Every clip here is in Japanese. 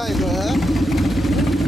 バイク？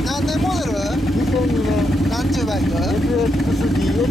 何年モデル ?2002 年何ちゅうバイク ?FXDX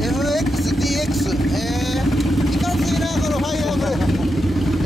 FXDX え。ー、いかついなこのファイヤーブレード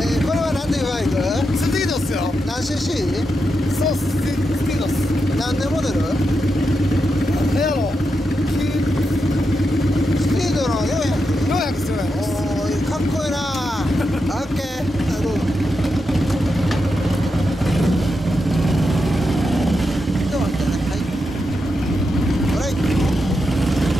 えー、これは何ていうバイク？スピードっすよ。何 cc? そうスピードっす。何年モデル？何やろスピードの400 400っすよおーかっこいいな。